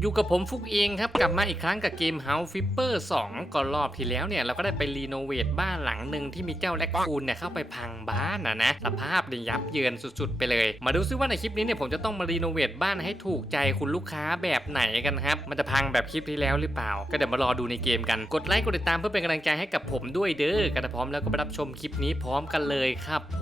อยู่กับผมฟุกเองครับ กลับมาอีกครั้งกับเกม House Flipper 2ก่อนรอบที่แล้วเนี่ย เราก็ได้ไปรีโนเวทบ้านหลังหนึ่งที่มีเจ้าแรคคูนเนี่ยเข้าไปพังบ้านนะนะสภาพเนี่ยยับเยินสุดๆ ไปเลย มาดูซิว่าในคลิปนี้เนี่ยผมจะต้องมารีโนเวทบ้านให้ถูกใจคุณลูกค้าแบบไหนกันครับ มันจะพังแบบคลิปที่แล้วหรือเปล่า ก็เดี๋ยวมารอดูในเกมกันกดไลค์กดติดตามเพื่อเป็นกำลังใจให้กับผมด้วยเด้อกันพร้อมแล้วก็ไปรับชมคลิปนี้พร้อมกันเลยครับผ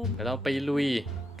มเดี๋ยวเราไปลุย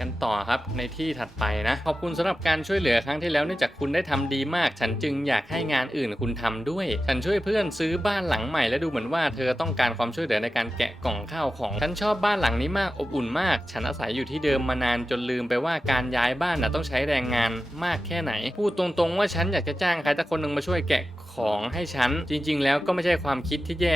กันต่อครับในที่ถัดไปนะ ขอบคุณสำหรับการช่วยเหลือครั้งที่แล้วเนื่องจากคุณได้ทำดีมาก ฉันจึงอยากให้งานอื่นคุณทำด้วย ฉันช่วยเพื่อนซื้อบ้านหลังใหม่และดูเหมือนว่าเธอต้องการความช่วยเหลือในการแกะกล่องข้าวของ ฉันชอบบ้านหลังนี้มากอบอุ่นมาก ฉันอาศัยอยู่ที่เดิมมานานจนลืมไปว่าการย้ายบ้านนะต้องใช้แรงงานมากแค่ไหน พูดตรงๆว่าฉันอยากจะจ้างใครสักคนหนึ่งมาช่วยแกะของให้ฉัน จริง ๆ แล้วก็ไม่ใช่ความคิดที่แย่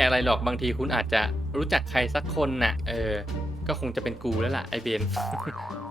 อะไรหรอกบางทีคุณอาจจะรู้จักใครสักคนน่ะ เออ ก็คงจะเป็นกูแล้วล่ะไอเบน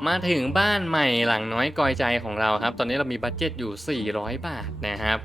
มาถึงบ้านใหม่หลังน้อยกอยใจของเราครับ ตอนนี้เรามีบัตเจ็ตอยู่ 400 บาทนะครับ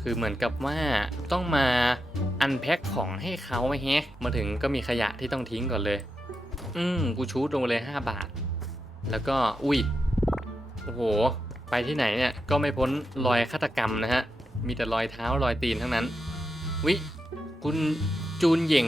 คือเหมือนกับว่าต้องมาอันแพ็คของให้เขาไว้แฮะมาถึงก็มีขยะที่ต้องทิ้งก่อนเลย อืมกูชูดลงเลย 5 บาท แล้วก็อุ้ยโอ้โห ไปที่ไหนเนี่ยก็ไม่พ้นรอยฆาตกรรมนะฮะ มีแต่รอยเท้ารอยตีนทั้งนั้น วิ คุณจูนเหย่ง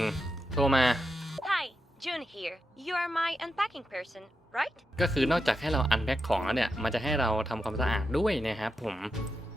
โทรมา June here. You are my unpacking person, right? ก็คือนอกจากให้เราอันแพ็คของแล้วเนี่ย มันจะให้เราทำความสะอาดด้วยนะครับผม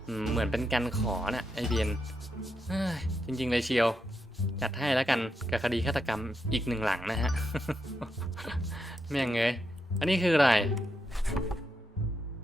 อืมเหมือนเป็นการขอน่ะไอเบียนเฮ้ยจริง ๆ เลยเชียว จัดให้แล้วกันกับคดีฆาตกรรมอีกหนึ่งหลังนะฮะ แม่งเงยอันนี้คืออะไร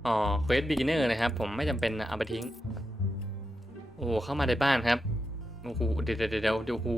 อ๋อเควสบิ๊กเนอร์นะครับ ผมไม่จำเป็นเอาไปทิ้ง โอ้เข้ามาในบ้านครับ โอ้โหเดี๋ยวเดี๋ยวเดี๋ยวเดี๋ยวโอ้โห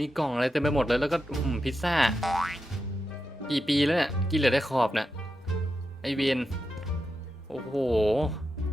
มีกล่องอะไรเต็มไปหมดเลยแล้วก็อื้อหือพิซซ่า กี่ปีแล้วเนี่ยกินเหลือได้ขอบนะไอเวนโอ้โห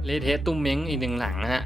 เลเทะตุ้มเม้งอีกหนึ่งหลังนะฮะ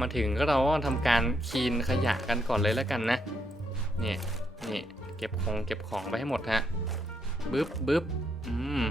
มาถึงก็เราก็ทำการคีนขยะกันก่อนเลยแล้วกันนะเนี่ยนี่เก็บของเก็บของไปให้หมดฮะบึ๊บบึ๊บอืม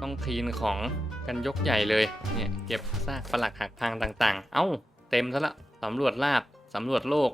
ต้องคลีนของกันยกใหญ่เลยเนี่ยเก็บซากปลักหักพังต่างๆ เอ้า เต็มซะละสำรวจลาบสำรวจโลก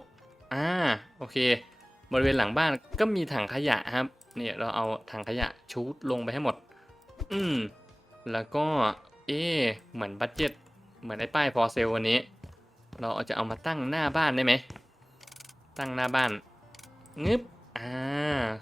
อ่าโอเค บริเวณหลังบ้านก็มีถังขยะครับเนี่ยเราเอาถังขยะชูดลงไปให้หมด อืมแล้วก็เอ๊เหมือนบัตเจ็ตเหมือนไอ้ป้ายพอเซลวันนี้ เราเอาจะเอามาตั้งหน้าบ้านได้ไหมตั้งหน้าบ้านงึบอ่า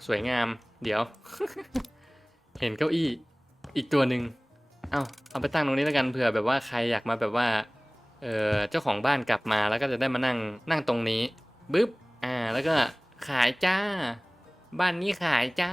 สวยงาม เดี๋ยว เห็นเก้าอี้อีกตัวหนึ่งเอาเอาไปตั้งตรงนี้แล้วกันเผื่อแบบว่าใครอยากมาแบบว่า เออเจ้าของบ้านกลับมาแล้วก็จะได้มานั่งนั่งตรงนี้ บึ๊บ อ่า แล้วก็ขายจ้า บ้านนี้ขายจ้า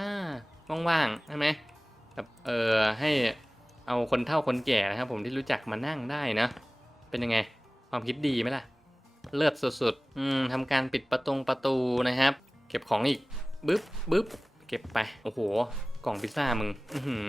ว่างๆ ใช่ไหมแบบเออให้เอาคนเฒ่าคนแก่นะครับ ผมที่รู้จักมานั่งได้นะ เป็นยังไง ความคิดดีไหมล่ะ เลิศสุดๆ อืมทำการปิดประตงประตูนะครับ เก็บของอีกบึ๊บบึ๊บเก็บไป โอ้โห กล่องพิซซ่ามึง อือหือ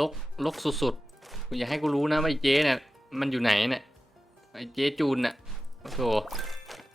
ลกลกสุดๆ อย่าให้กูรู้นะว่าไอ้เจ๊เนี่ยมันอยู่ไหนเนี่ยไอ้เจ๊จูนน่ะโอ้โห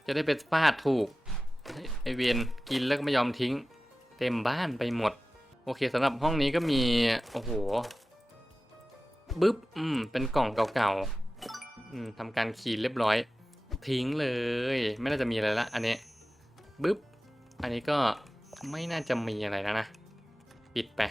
จะได้ไปฟาดถูก ไอเวียนกินแล้วก็ไม่ยอมทิ้ง เต็มบ้านไปหมด โอเคสำหรับห้องนี้ก็มี โอ้โหบึ๊บ อืม เป็นกล่องเก่าๆ อืมทำการคีนเรียบร้อย ทิ้งเลย ไม่น่าจะมีอะไรละ อันนี้บึ๊บ อันนี้ก็ไม่น่าจะมีอะไรแล้วนะ ปิดไป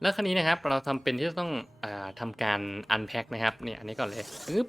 แล้วคราวนี้นะครับ เราทำเป็นที่จะต้องอทำการอันแพ็คนะครับ เนี่ย อันนี้ก่อนเลยอึ๊บ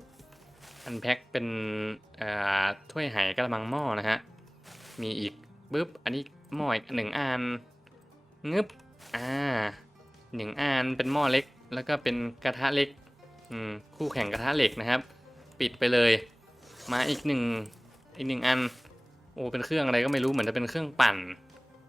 อันแพ็คเป็นถ้วยไหกระมังหม้อนะฮะ มีอีกปึ๊บ อันนี้หม้ออีกหนึ่งอันงึบ อ่าหนึ่งอันเป็นหม้อเล็ก แล้วก็เป็นกระทะเล็ก อืม คู่แข่งกระทะเหล็กนะครับ ปิดไปเลย มาอีกหนึ่งอีกหนึ่งอัน โอ้ เป็นเครื่องอะไรก็ไม่รู้ เหมือนจะเป็นเครื่องปั่น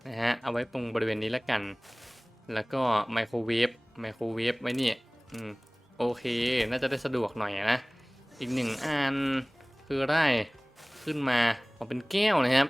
นะฮะ เอาไว้ตรงบริเวณนี้แล้วกัน แล้วก็ไมโครเวฟ ไมโครเวฟไว้นี่ อืม โอเค น่าจะได้สะดวกหน่อยนะ อีกหนึ่งอันคือได้ขึ้นมาออกเป็นแก้วนะครับ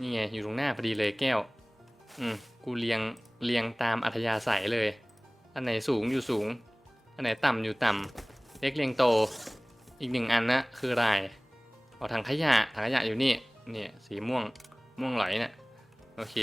นี่ไงอยู่ตรงหน้าพอดีเลยแก้ว อืมกูเรียงเรียงตามอัธยาศัยเลย อันไหนสูงอยู่สูง อันไหนต่ำอยู่ต่ำเล็กเรียงโต อีกหนึ่งอันนะคืออะไรอ๋อถังขยะถังขยะอยู่นี่เนี่ยสีม่วงม่วงไหลเนี่ยโอเค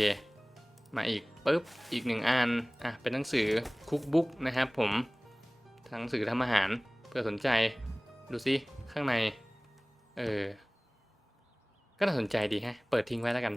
มาอีกปุ๊บอีกหนึ่งอันอะเป็นหนังสือคุกบุ๊กนะครับผมหนังสือทำอาหารเพื่อสนใจ ดูสิข้างใน เออ ก็น่าสนใจดีฮะ เปิดทิ้งไว้แล้วกัน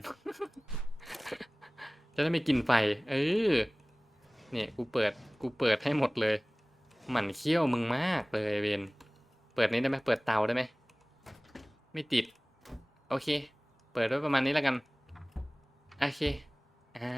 จะได้ไม่กินไฟ เออ เนี่ยกูเปิด กูเปิดให้หมดเลย หมั่นเคี้ยวมึงมากเลยเวนเปิดนี้ได้ไหมเปิดเตาได้ไหม ไม่ติด โอเค เปิดไว้ประมาณนี้แล้วกัน โอเค อ่า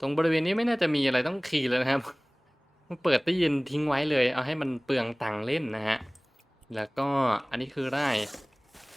ตรงบริเวณนี้ไม่น่าจะมีอะไรต้องคีย์แล้วนะครับเปิดตู้เย็นทิ้งไว้เลย เอาให้มันเปลืองตังค์เล่นนะฮะ แล้วก็อันนี้คือได้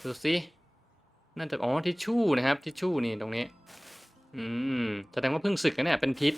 ดูสิน่าจะอ๋อทิชชู่นะครับทิชชู่นี่ตรงนี้ อืมแสดงว่าเพิ่งศึกนะเนี่ยเป็นทิศ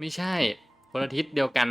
ไม่ใช่คนละทิศเดียวกัน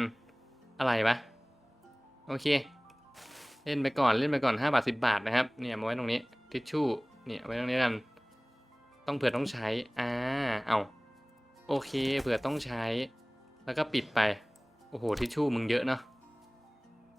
อะไรปะโอเค เล่นไปก่อนเล่นไปก่อน5บาท10 บาทนะครับ เนี่ยมาไว้ตรงนี้ทิชชู่เนี่ยไว้ตรงนี้กัน ต้องเผื่อต้องใช้อ่าเอาโอเค เผื่อต้องใช้ แล้วก็ปิดไปโอ้โหทิชชู่มึงเยอะเนาะ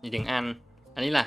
อีกหนึ่งอัน อันนี้ล่ะ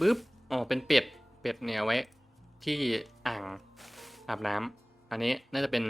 บึ๊บอ๋อเป็นเป็ด เป็ดเนี่ยไว้ ที่อ่างอาบน้ำอันนี้น่าจะเป็น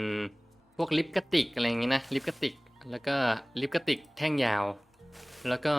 พวกลิปกติกอะไรอย่างงี้นะลิปกติก แล้วก็ลิปกติกแท่งยาว แล้วก็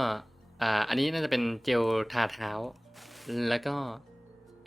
อ่าอันนี้น่าจะเป็นเจลทาเท้า แล้วก็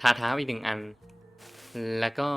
ทาเท้าอีกหนึ่งอัน แล้วก็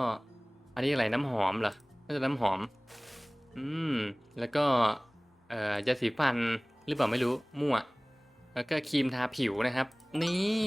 อันนี้อะไรน้ำหอมเหรอน่าจะน้ำหอม อืมแล้วก็เอ่อยาสีฟันหรือเปล่าไม่รู้มั่ว แล้วก็ครีมทาผิวนะครับ นี่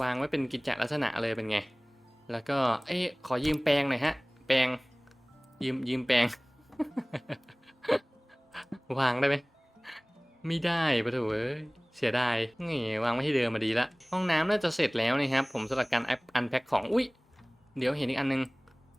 วางไว้เป็นกิจจลักษณะเลยเป็นไง แล้วก็เอ้ยขอยืมแปรงหน่อยฮะ แปรงยืมยืมแปรงวางได้ไหมไม่ได้ปะโถเอ้ยเสียดายนี่วางไว้ที่เดิมมาดีละห้องน้ำน่าจะเสร็จแล้วนะครับ ผมสำหรับการอันแพ็คของอุ้ยเดี๋ยวเห็นอีกอันนึง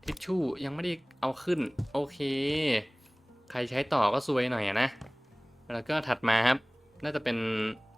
ทิชชู่ยังไม่ได้เอาขึ้น โอเค ใครใช้ต่อก็ซวยหน่อยนะ แล้วก็ถัดมาครับ น่าจะเป็น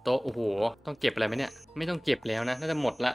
โต๊ะโอ้โห ต้องเก็บอะไรไหมเนี่ย ไม่ต้องเก็บแล้วนะ น่าจะหมดละ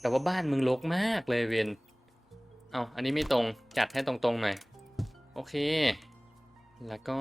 แต่ว่าบ้านมึงรกมากเลยเวนเอาอันนี้ไม่ตรง จัดให้ตรงๆหน่อย โอเค แล้วก็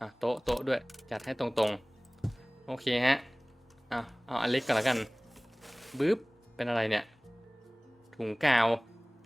อะโต๊ะโต๊ะด้วย จัดให้ตรงๆ โอเคฮะ เอาเอาอันเล็กก่อนละกันบึ๊บ เป็นอะไรเนี่ย ถุงกาว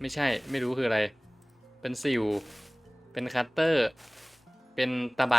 ไม่ใช่ ไม่รู้คืออะไร เป็นสิว เป็นคัตเตอร์ เป็นตะไบ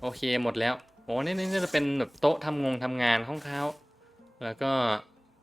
โอเคหมดแล้ว โอ้นี่นี่จะเป็นแบบโต๊ะทำงงทำงานห้องเท้าแล้วก็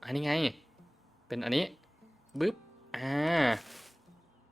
อันนี้ไง เป็นอันนี้บึ๊บอ่า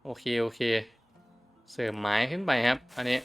โอเคโอเค เสริมไม้ขึ้นไปครับ อันนี้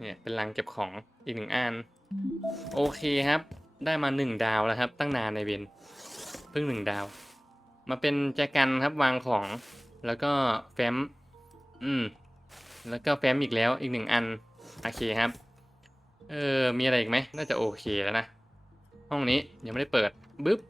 เนี่ยเป็นลังเก็บของอีกหนึ่งอันโอเคครับ ได้มาหนึ่งดาวแล้วครับ ตั้งนานในเวนเพิ่งหนึ่งดาว มาเป็นแจกันครับวางของ แล้วก็แฟ้ม อืม แล้วก็แฟ้มอีกแล้วอีกหนึ่งอัน โอเคครับ เออ มีอะไรอีกไหม น่าจะโอเคแล้วนะ ห้องนี้ยังไม่ได้เปิดบึ๊บ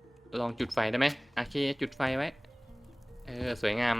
ลองจุดไฟได้ไหมโอเค จุดไฟไว้ เออ สวยงาม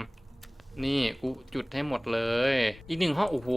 นี่กูจุดให้หมดเลย อีกหนึ่งห้อง โอ้โห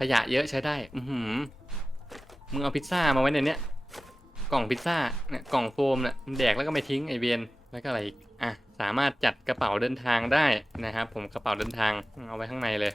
ขยะเยอะใช้ได้ อือหือมึงเอาพิซซ่ามาไว้ในเนี้ย กล่องพิซซ่า เนี่ย กล่องโฟมเนี่ยมึงแดกแล้วก็ไม่ทิ้งไอเวียน แล้วก็อะไรอีก อะ สามารถจัดกระเป๋าเดินทางได้นะครับ ผมกระเป๋าเดินทาง เอาไว้ข้างในเลย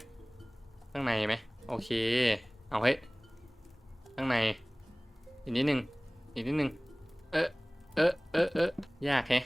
ข้างในไหม โอเค เอาไว้ ข้างใน อีกนิดนึง อีกนิดนึง เออเออเออเออยากแฮะ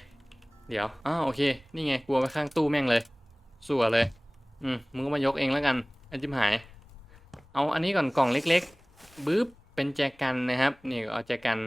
เดี๋ยว อ้าวโอเค นี่ไงกลัวไปข้างตู้แม่งเลย สัวเลย อืมมึงก็มายกเองแล้วกันไอ้จิมหาย เอาอันนี้ก่อนกล่องเล็กๆบึ๊บ เป็นแจกันนะครับ นี่เอาแจกัน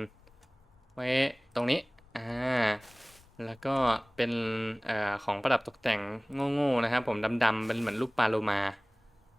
ไว้ตรงนี้ อ่า แล้วก็เป็นอของประดับตกแต่งโง่ๆนะครับผมดำๆเป็นเหมือนรูปปลาโลมา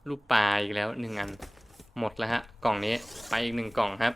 รูปปลาอีกแล้วหนึ่งอัน หมดแล้วฮะ กล่องนี้ไปอีกหนึ่งกล่องครับ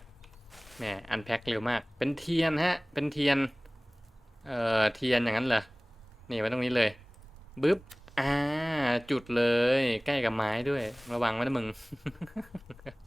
แหมอันแพ็คเร็วมาก เป็นเทียนฮะ เป็นเทียน เอ่อ เทียนอย่างนั้นเหรอ นี่ไว้ตรงนี้เลยบึ๊บ อ่า จุดเลย ใกล้กับไม้ด้วย ระวังไว้นะมึง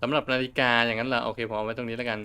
สำหรับนาฬิกาอย่างนั้นเหรอ โอเคผมเอาไว้ตรงนี้แล้วกัน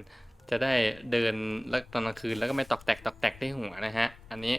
จะได้เดินแล้วตอนกลางคืนแล้วก็ไม่ตอกแตกตอกแตกได้หัวนะฮะ อันนี้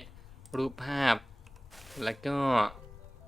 รูปภาพ แล้วก็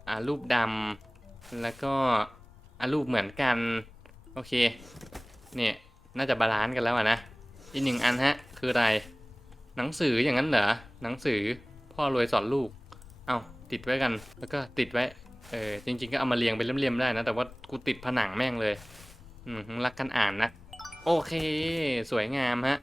อ่า รูปดำ แล้วก็ อ่า รูปเหมือนกัน โอเค เนี่ย น่าจะบาลานซ์กันแล้วอะนะ อีกหนึ่งอันฮะ คืออะไร หนังสืออย่างนั้นเหรอ หนังสือพ่อรวยสอนลูก เอาติดไว้กัน แล้วก็ติดไว้ เออ จริง ๆ ก็เอามาเรียงเป็นเล่มๆได้นะ แต่ว่ากูติดผนังแม่งเลย อืม รักกันอ่านนะ โอเค สวยงามฮะ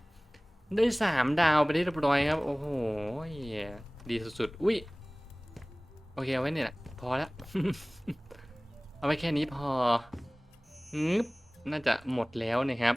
ได้สามดาวไปได้เรียบร้อยครับ โอ้โห ดีสุดๆ อุ้ย โอเค เอาไว้เนี่ยแหละ พอแล้ว เอาไว้แค่นี้พอ งึบ น่าจะหมดแล้วนะครับ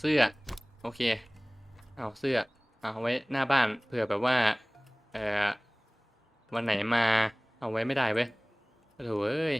เสื้อ โอเค เอาเสื้อ เอาไว้หน้าบ้านเผื่อแบบว่า เอ่อ วันไหนมา เอาไว้ไม่ได้เว้ยโอ้โถเอ้ย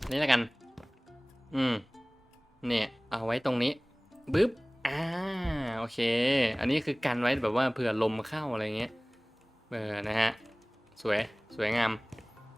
อันนี่แล้วกัน อืม เนี่ย เอาไว้ตรงนี้บึ๊บ อ่า โอเค อันนี้คือกันไว้แบบว่าเผื่อลมเข้าอะไรเงี้ย เออ นะฮะ สวย สวยงาม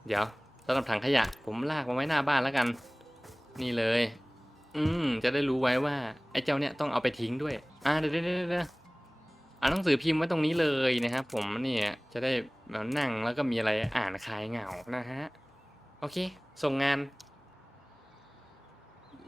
เดี๋ยวสำหรับถังขยะ ผมลากมาไว้หน้าบ้านแล้วกัน นี่เลย อืม จะได้รู้ไว้ว่าไอ้เจ้าเนี่ยต้องเอาไปทิ้งด้วย อ่าเดี๋ยวเดี๋ยวเดี๋ยวเดี๋ยวเอาหนังสือพิมพ์ไว้ตรงนี้เลยนะครับผมเนี่ยจะได้แบบนั่งแล้วก็มีอะไรอ่านคลายเหงานะฮะ โอเค ส่งงาน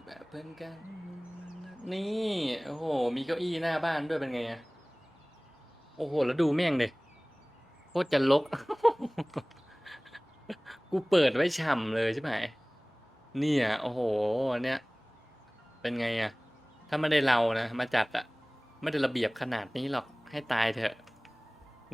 แบบเพื่อนกัน นี่โอ้โห มีเก้าอี้หน้าบ้านด้วยเป็นไงอะโอ้โห แล้วดูแม่งเลยโคตรจะลก กูเปิดไว้ฉ่ำเลยใช่ไหมเนี่ย โอ้โห เนี่ย เป็นไงอะถ้าไม่ได้เรานะ มาจัดอะไม่ได้ระเบียบขนาดนี้หรอกให้ตายเถอะ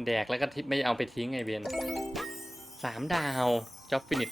แดกแล้วก็ทิไม่เอาไปทิ้งไงเบนสามดาวจ็อบฟินิช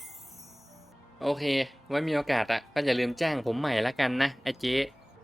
โอเค ไว้มีโอกาสอะก็อย่าลืมแจ้งผมใหม่ละกันนะไอเจ๊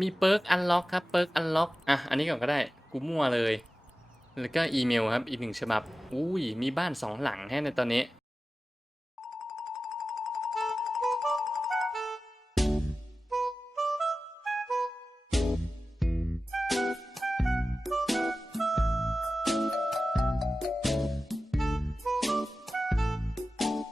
มีเปิร์กอันล็อกครับเปิร์กอันล็อกอะอันนี้ก่อนก็ได้กูมั่วเลย แล้วก็อีเมลครับอีกหนึ่งฉบับ อุ้ยมีบ้านสองหลังให้ในตอนนี้